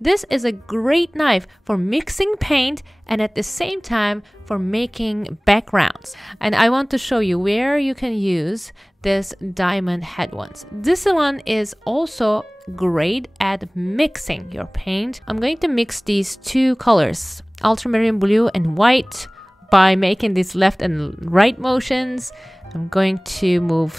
This is a great knife for mixing paint and at the same time for making backgrounds. And I want to show you where you can use this diamond head ones. This one is also great at mixing your paint. I'm going to mix these two colors, ultramarine blue and white by making these left and right motions. I'm going to move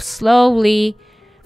slowly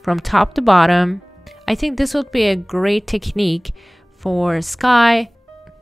from top to bottom. I think this would be a great technique for sky,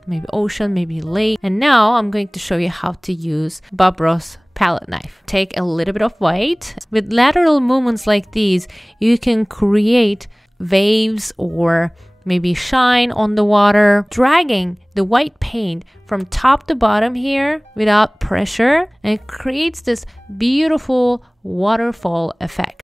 maybe ocean, maybe lake. And now I'm going to show you how to use Bob Ross palette knife. Take a little bit of white. With lateral movements like these, you can create waves or maybe shine on the water, dragging the white paint from top to bottom here without pressure and it creates this beautiful waterfall effect.